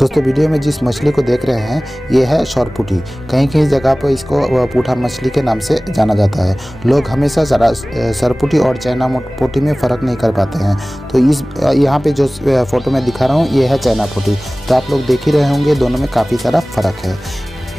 दोस्तों, वीडियो में जिस मछली को देख रहे हैं, ये है शौरपुटी। कहीं कहीं जगह पर इसको पूठा मछली के नाम से जाना जाता है। लोग हमेशा सरपुटी और चाइना पोटी में फ़र्क नहीं कर पाते हैं। तो इस यहाँ पे जो फ़ोटो में दिखा रहा हूँ, ये है चाइना पोटी तो आप लोग देख ही रहे होंगे, दोनों में काफ़ी सारा फ़र्क है।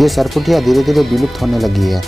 ये सरपुटियाँ धीरे धीरे विलुप्त होने लगी है।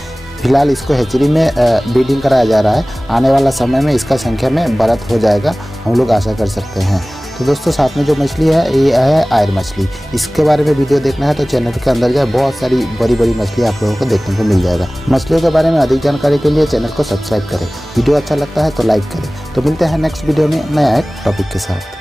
फ़िलहाल इसको हेचरी में ब्रीडिंग कराया जा रहा है। आने वाला समय में इसका संख्या में बढ़त हो जाएगा, हम लोग आशा कर सकते हैं। तो दोस्तों, साथ में जो मछली है, ये है आयर मछली। इसके बारे में वीडियो देखना है तो चैनल के अंदर जाए, बहुत सारी बड़ी बड़ी मछली आप लोगों को देखने को मिल जाएगा। मछलियों के बारे में अधिक जानकारी के लिए चैनल को सब्सक्राइब करें। वीडियो अच्छा लगता है तो लाइक करें। तो मिलते हैं नेक्स्ट वीडियो में नया एक टॉपिक के साथ।